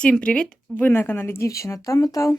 Всім привіт! Ви на каналі Дівчина та Метал.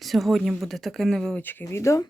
Сьогодні буде таке невеличке відео.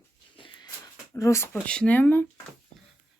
Розпочнемо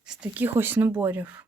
з таких ось наборів.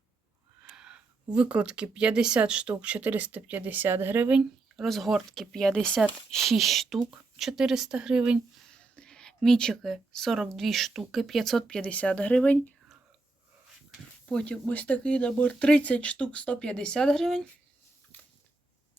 Викрутки 50 штук 450 гривень. Розгортки 56 штук 400 гривень. Мічики 42 штуки 550 гривень. Потім ось такий набор 30 штук 150 гривень.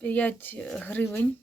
5 гривень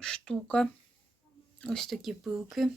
штука. Ось такі пилки.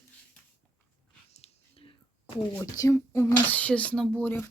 Потім у нас ще з наборів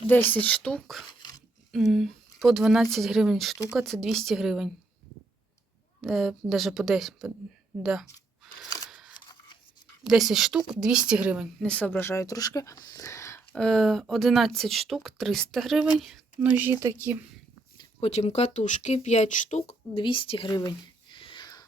10 штук. По 12 гривень штука, це 200 гривень. Е, Даже по 10. по- Да. 10 штук 200 гривень. Не соображаю трошки. Е, 11 штук 300 гривень. Ножі такі. Потім катушки 5 штук 200 гривень.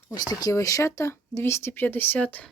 Ось такі вещата 250,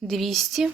200,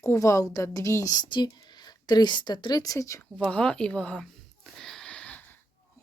кувалда 200, 330, вага і вага.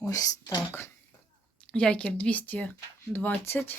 Ось так. Якір 220,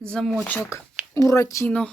замочок Уратіно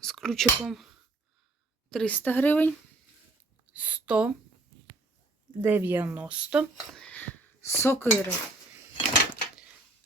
з ключиком 300 гривень, 100, 90. Сокири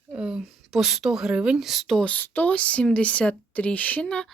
е, по 100 гривень, 100, 100, 70 тріщина,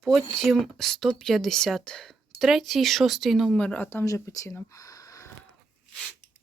потім 150. Третій, шостий номер, а там вже по цінам.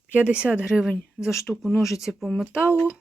50 гривень за штуку ножиці по металу,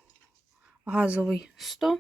газовий 100,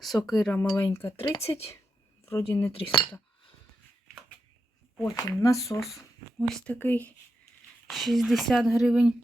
сокира маленька 30, вроді не 300. Потім насос ось такий 60 гривень.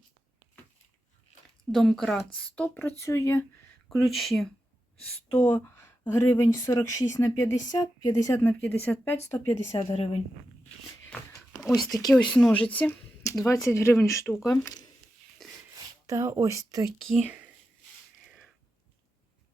Домкрат 100 працює, ключі 100 гривень 46 на 50, 50 на 55, 150 гривень. Ось такі ось ножиці, 20 гривень штука. Та ось такі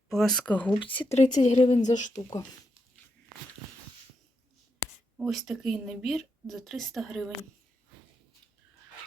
пласкогубці, 30 гривень за штуку. Ось такий набір за 300 гривень.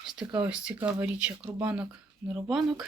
Ось така ось цікава річ, як рубанок на рубанок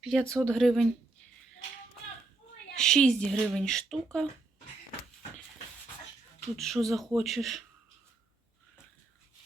500 гривень. 6 гривень штука. Тут що захочеш.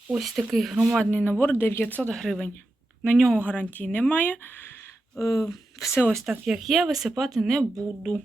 Ось такий громадний набор 900 гривень. На нього гарантії немає. Е, Все ось так, як є, висипати не буду.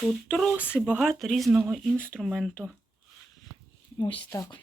Тут троси, багато різного інструменту. Ось так.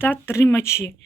Та тримачі.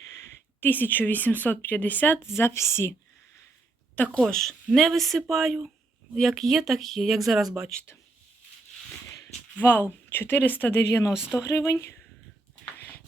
1850 за всі. Також не висипаю. Як є, так є, як зараз бачите. Вал 490 гривень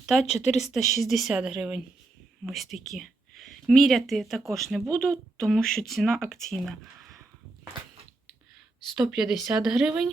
та 460 гривень. Ось такі. Міряти також не буду, тому що ціна акційна. 150 гривень.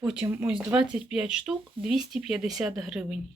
Потім ось 25 штук 250 гривень.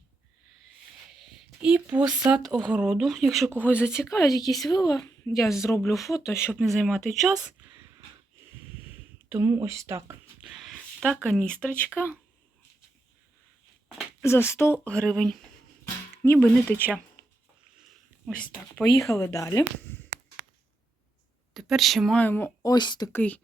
І по сад огороду. Якщо когось зацікавить якісь вила, я зроблю фото, щоб не займати час. Тому ось так. Та каністрочка за 100 гривень. Ніби не тече. Ось так. Поїхали далі. Тепер ще маємо ось такий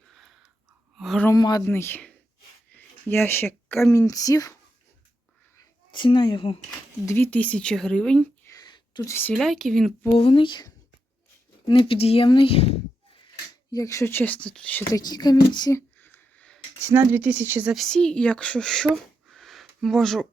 громадний ящик камінців. Ціна його 2000 гривень. Тут всілякі, він повний, непід'ємний. Якщо чесно, тут ще такі камінці. Ціна 2000 за всі, якщо що, можу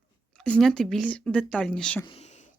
зняти більш детальніше.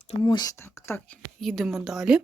Тому ось так. Так, їдемо далі.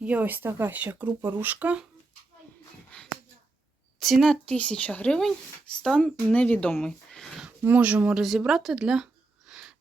Є ось така ще крупорушка. Ціна 1000 гривень, стан невідомий. Можемо розібрати для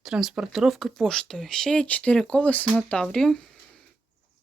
транспортировки поштою. Ще є 4 колеса на Таврію.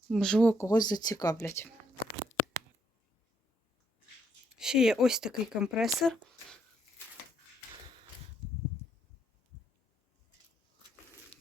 Можливо, когось зацікавлять. Ще є ось такий компресор.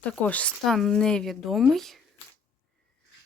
Також стан невідомий.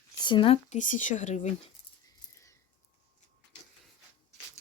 Ціна 1000 гривень.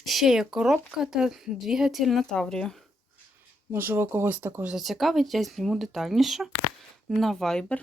Ще є коробка та двигатель на Таврію. Можливо, когось також зацікавить, я зніму детальніше на Viber.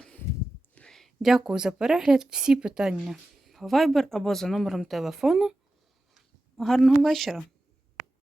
Дякую за перегляд. Всі питання Viber або за номером телефону. Гарного вечора!